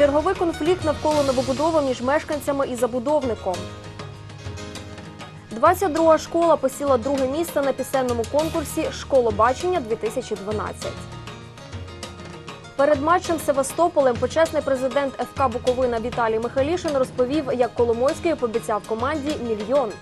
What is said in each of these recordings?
Черговий конфлікт навколо новобудови між мешканцями і забудовником. 22-га школа посіла друге місце на пісенному конкурсі Школобачення 2012. Перед матчем з Севастополем почесний президент ФК Буковина Віталій Михайлішин розповів, як Коломойський пообіцяв команді мільйон.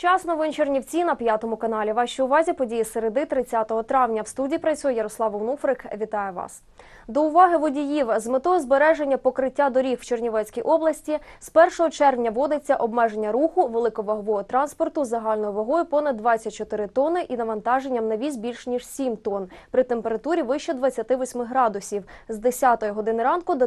Час новин Чернівці на п'ятому каналі. Вашій увазі події середи 30 травня. В студії працює Ярослав Онуфрик. Вітаю вас. До уваги водіїв з метою збереження покриття доріг в Чернівецькій області з 1 червня вводиться обмеження руху великовагового транспорту загальною вагою понад 24 тонни і навантаженням на віз більш ніж 7 тонн при температурі вище 28 градусів з 10 години ранку до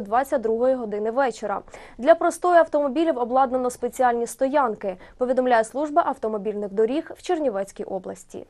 22 години вечора. Для простої автомобілів обладнано спеціальні стоянки. Повідомляє служба автомобільних доріг в Чернівецькій області.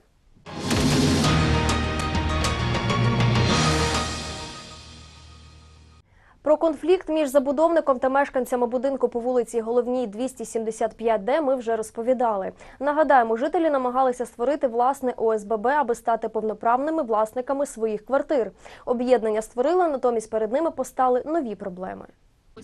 Про конфлікт між забудовником та мешканцями будинку по вулиці Головній 275Д ми вже розповідали. Нагадаємо, жителі намагалися створити власне ОСББ, аби стати повноправними власниками своїх квартир. Об'єднання створили, натомість перед ними постали нові проблеми.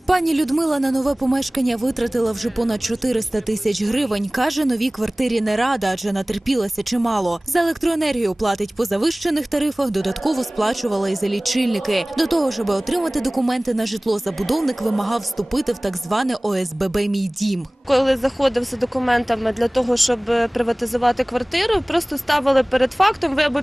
Пані Людмила на нове помешкання витратила вже понад 400 тисяч гривень. Каже, новій квартирі не рада, адже натерпілася чимало. За електроенергію платить по завищених тарифах, додатково сплачувала і за лічильники. До того, щоб отримати документи на житло, забудовник вимагав вступити в так зване ОСББ «Мій дім». Коли заходив за документами для того, щоб приватизувати квартиру, просто ставили перед фактом, ви або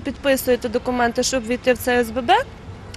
підписуєте документи, щоб війти в це СББ,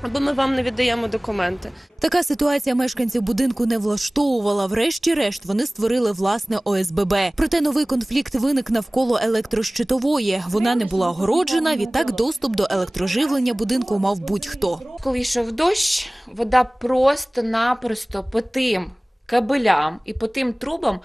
або ми вам не віддаємо документи. Така ситуація мешканців будинку не влаштовувала. Врешті-решт вони створили власне ОСББ. Проте новий конфлікт виник навколо електрощитової. Вона не була огороджена. Відтак доступ до електроживлення будинку мав будь-хто. Коли йшов дощ, вода просто-напросто по тим кабелям і по тим трубам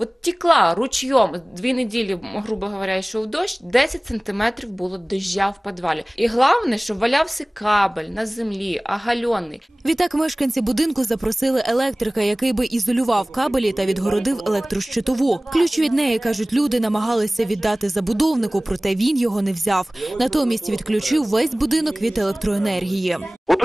от тікла ручйом. Дві неділі, грубо говоря, йшов дощ, 10 сантиметрів було дождя в підвалі. І головне, що валявся кабель на землі, оголений. Відтак мешканці будинку запросили електрика, який би ізолював кабелі та відгородив електрощитову. Ключ від неї кажуть, люди намагалися віддати забудовнику, проте він його не взяв. Натомість відключив весь будинок від електроенергії. От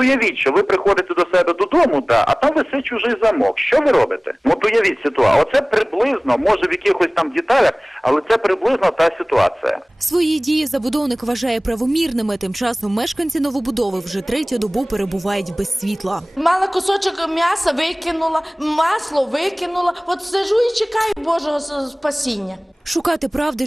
уявіть, що ви приходите до себе додому, да, а там висить чужий замок. Що ви робите? От уявіть ситуацію. Оце приблизно, може в якихось там деталях, але це приблизно та ситуація. Свої дії забудовник вважає правомірними. Тим часом мешканці новобудови вже третю добу перебувають без світла. Мала кусочок м'яса викинула, масло викинула. От сижу і чекаю Божого спасіння. Шукати правди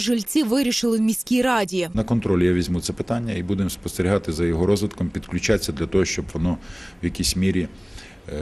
жильці вирішили в міській раді. На контроль я візьму це питання і будемо спостерігати за його розвитком, підключатися для того, щоб воно в якійсь мірі е,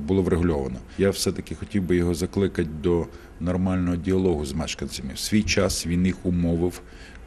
було врегульовано. Я все-таки хотів би його закликати до нормального діалогу з мешканцями. В свій час він їх умовив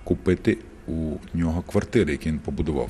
купити у нього квартири, які він побудував.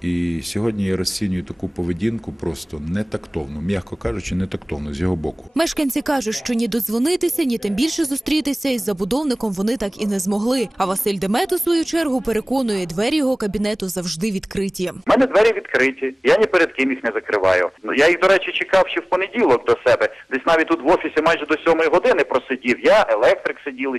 І сьогодні я розцінюю таку поведінку просто нетактовну, м'яко кажучи, нетактовну з його боку. Мешканці кажуть, що ні додзвонитися, ні тим більше зустрітися із забудовником вони так і не змогли. А Василь Демет у свою чергу переконує, двері його кабінету завжди відкриті. У мене двері відкриті, я ні перед ким їх не закриваю. Ну, Я їх, до речі, чекав ще в понеділок до себе. Десь навіть тут в офісі майже до сьомої години просидів. Я, електрик сиділи,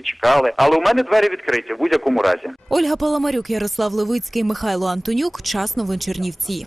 чекали. Але у мене двері відкриті в будь-якому разі. Ольга Паламарюк, Ярослав Левицький, Михайло Антонюк. Час новин Чернівці.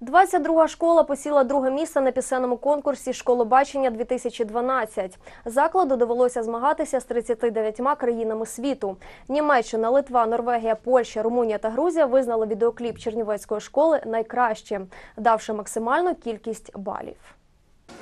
22-га школа посіла друге місце на пісенному конкурсі Школобачення 2012. Закладу довелося змагатися з 39 країнами світу. Німеччина, Литва, Норвегія, Польща, Румунія та Грузія визнали відеокліп Чернівецької школи найкращим, давши максимальну кількість балів.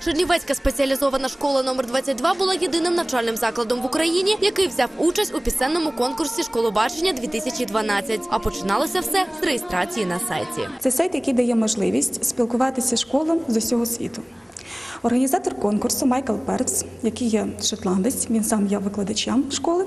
Чернівецька спеціалізована школа номер 22 була єдиним навчальним закладом в Україні, який взяв участь у пісенному конкурсі Школобачення 2012. А починалося все з реєстрації на сайті. Це сайт, який дає можливість спілкуватися школам з усього світу. Організатор конкурсу Майкл Перкс, який є шотландець, він сам є викладачем школи.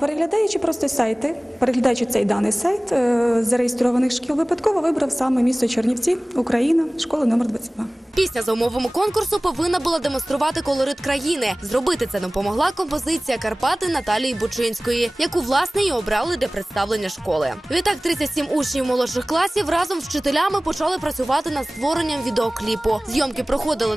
Переглядаючи просто сайти, переглядаючи цей даний сайт е, зареєстрованих шкіл, випадково вибрав саме місто Чернівці, Україна, школа номер 22. Пісня за умовами конкурсу повинна була демонструвати колорит країни. Зробити це допомогла композиція Карпати Наталії Бучинської, яку власне і обрали для представлення школи. Відтак 37 учнів молодших класів разом з вчителями почали працювати над створенням відеокліпу. Зйомки проходили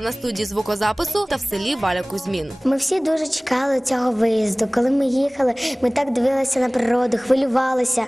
на студії звукозапису та в селі Валя Кузьмін. Ми всі дуже чекали цього виїзду. Коли ми їхали, ми так дивилися на природу, хвилювалися.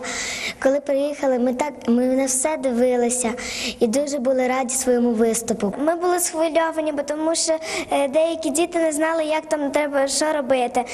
Коли приїхали, ми так ми на все дивилися і дуже були раді своєму виступу. Ми були схвильовані, бо тому що е, деякі діти не знали, як там треба що робити.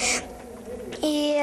І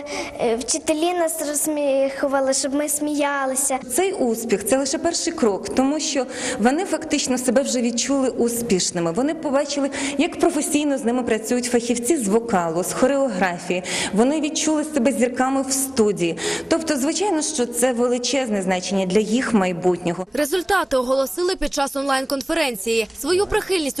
е, вчителі нас розсміхували, щоб ми сміялися. Цей успіх це лише перший крок, тому що вони фактично себе вже відчули успішними. Вони побачили, як професійно з ними працюють фахівці з вокалу, з хореографії. Вони відчули себе зірками в студії. Тобто, звичайно, що це величезне значення для їх майбутнього. Результати оголосили під час онлайн-конференції. Свою прихильність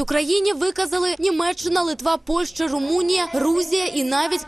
Україні виказали Німеччина, Литва, Польща, Румунія, Грузія і навіть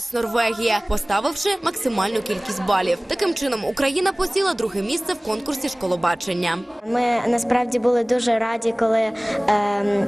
країна-переможець Норвегія, поставивши максимальну кількість балів. Таким чином Україна посіла друге місце в конкурсі школобачення. Ми насправді були дуже раді, коли е,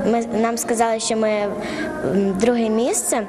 ми, нам сказали, що ми друге місце.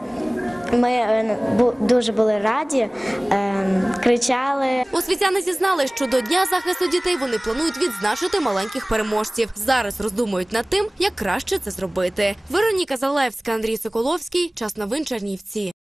Ми е, дуже були раді, е, кричали. Освітяни зізнали, що до дня захисту дітей вони планують відзначити маленьких переможців. Зараз роздумують над тим, як краще це зробити. Вероніка Залевська, Андрій Соколовський. Час новин Чернівці.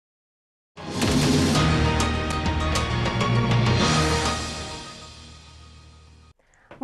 you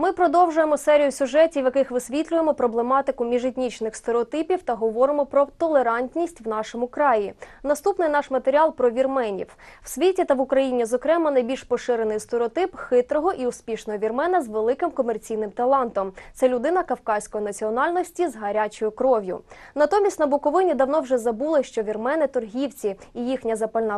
Ми продовжуємо серію сюжетів, в яких висвітлюємо проблематику міжетнічних стереотипів та говоримо про толерантність в нашому краї. Наступний наш матеріал про вірменів. В світі та в Україні, зокрема, найбільш поширений стереотип хитрого і успішного вірмена з великим комерційним талантом. Це людина кавказької національності з гарячою кров'ю. Натомість на Буковині давно вже забули, що вірмени торгівці, і їхня запальна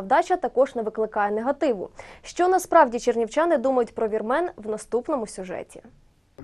вдача також не викликає негативу. Що насправді чернівчани думають про вірмен в наступному сюжеті.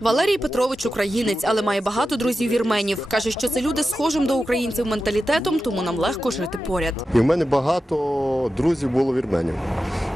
Валерій Петрович українець, але має багато друзів вірменів. Каже, що це люди схожим до українців менталітетом, тому нам легко жити поряд. І в мене багато друзів було вірменів.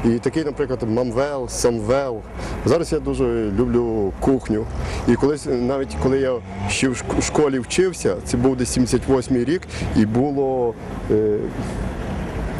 І такий, наприклад, Мамвел, Самвел. Зараз я дуже люблю кухню. І колись, навіть коли я ще в школі вчився, це був десь 78-й рік, і було.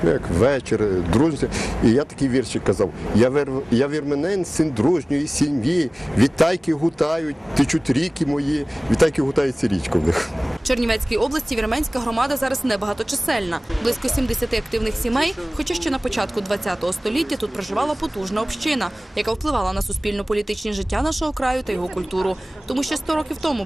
Е, як вечір, дружні. І я такий віршик казав: я, вер... я вірменен, син дружньої сім'ї, вітайки гутають, течуть ріки мої, вітайки гутають річка в них. Чернівецькій області вірменська громада зараз небагаточисельна. Близько 70 активних сімей, хоча ще на початку ХХ століття тут проживала потужна община, яка впливала на суспільно-політичне життя нашого краю та його культуру. Тому ще 100 років тому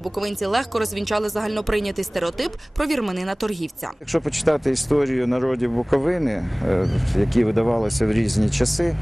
буковинці легко розвінчали загальноприйнятий стереотип про вірменина торгівця. Якщо почитати історію народів Буковини, е, які видавалися в різні часи,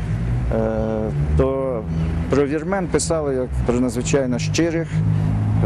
е, то про вірмен писали як про надзвичайно щирих,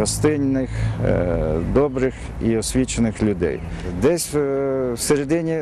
гостинних, е, добрих і освічених людей. Десь е, в середині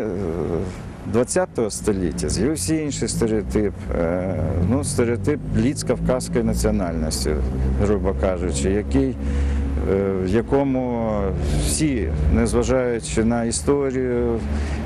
ХХ століття з'явився інший стереотип, е, ну, стереотип ліц кавказької національності, грубо кажучи, який е, в якому всі, незважаючи на історію,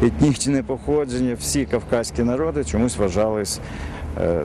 етнічне походження, всі кавказькі народи чомусь вважались е,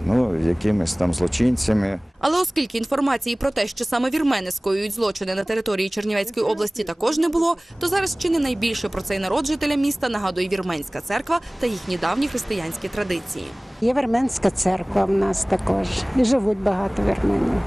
ну, якимись там злочинцями. Але оскільки інформації про те, що саме вірмени скоюють злочини на території Чернівецької області, також не було, то зараз чи не найбільше про цей народ жителям міста нагадує вірменська церква та їхні давні християнські традиції. Є вірменська церква в нас також. І живуть багато вірменів.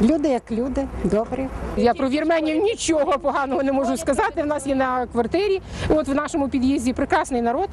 Люди як люди, добрі. Я про вірменів нічого поганого не можу сказати. В нас є на квартирі. От в нашому під'їзді прекрасний народ,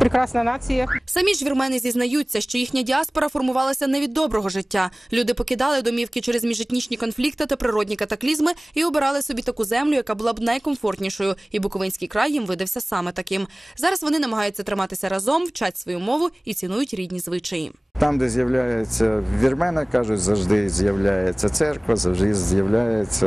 прекрасна нація. Самі ж вірмени зізнаються, що їхня діаспора формувалася не від доброго життя. Люди покидали домівки через міжетнічні конфлікти та природні катаклізми і обирали собі таку землю, яка була б найкомфортнішою. І Буковинський край їм видався саме таким. Зараз вони намагаються триматися разом, вчать свою мову і цінують рідні звичаї. Там, де з'являється вірмена, кажуть, завжди з'являється церква, завжди з'являється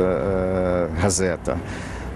е, газета.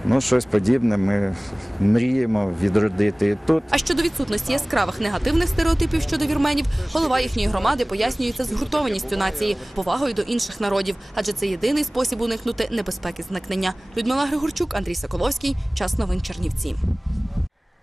Ну, щось подібне ми мріємо відродити і тут. А щодо відсутності яскравих негативних стереотипів щодо вірменів, голова їхньої громади пояснюється згуртованістю нації, повагою до інших народів, адже це єдиний спосіб уникнути небезпеки зникнення. Людмила Григорчук, Андрій Соколовський. Час новин Чернівці.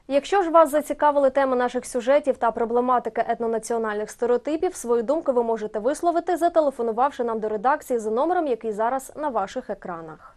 Якщо ж вас зацікавили теми наших сюжетів та проблематики етнонаціональних стереотипів, свою думку ви можете висловити, зателефонувавши нам до редакції за номером, який зараз на ваших екранах.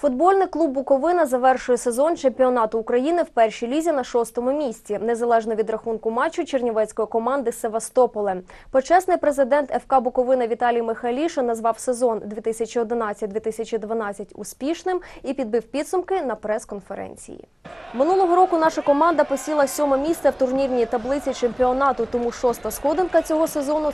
Футбольний клуб Буковина завершує сезон чемпіонату України в першій лізі на шостому місці, незалежно від рахунку матчу чернівецької команди з Севастополем. Почесний президент ФК Буковина Віталій Михайлішин назвав сезон 2011-2012 успішним і підбив підсумки на прес-конференції. Минулого року наша команда посіла сьоме місце в турнірній таблиці чемпіонату, тому шоста сходинка цього сезону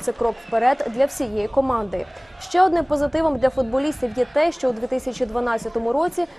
це крок вперед для всієї команди. Ще одним позитивом для футболістів є те, що у 2012 році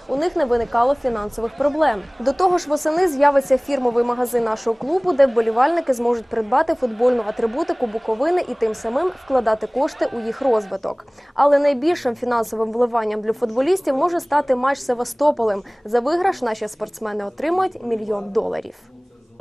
у них не виникало фінансових проблем. До того ж, восени з'явиться фірмовий магазин нашого клубу, де вболівальники зможуть придбати футбольну атрибутику Буковини і тим самим вкладати кошти у їх розвиток. Але найбільшим фінансовим вливанням для футболістів може стати матч Севастополем. За виграш наші спортсмени отримують мільйон доларів.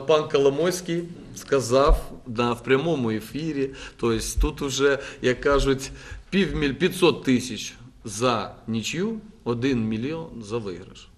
Пан Коломойський сказав на, в прямому ефірі, тобто тут уже, як кажуть, півміль 500 тисяч за нічю, 1 мільйон за виграш.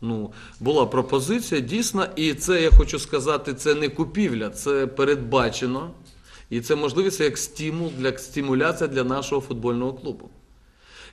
Ну, була пропозиція дійсно, і це я хочу сказати, це не купівля, це передбачено. І це можливість як стимул для стимуляція для нашого футбольного клубу.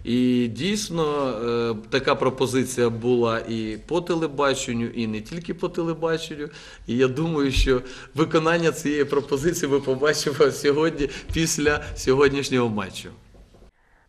І дійсно е, така пропозиція була і по телебаченню, і не тільки по телебаченню. І я думаю, що виконання цієї пропозиції ми побачимо сьогодні після сьогоднішнього матчу.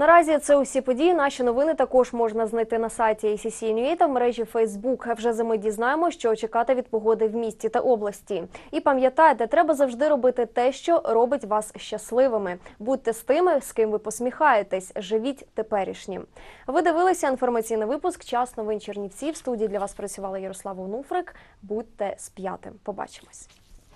Наразі це усі події. Наші новини також можна знайти на сайті ACC.NUA та в мережі Facebook. Вже за ми дізнаємо, що чекати від погоди в місті та області. І пам'ятайте, треба завжди робити те, що робить вас щасливими. Будьте з тими, з ким ви посміхаєтесь. Живіть теперішнім. Ви дивилися інформаційний випуск Час новин Чернівців. В студії для вас працювала Ярослава Онуфрик. Будьте з п'ятим. Побачимось.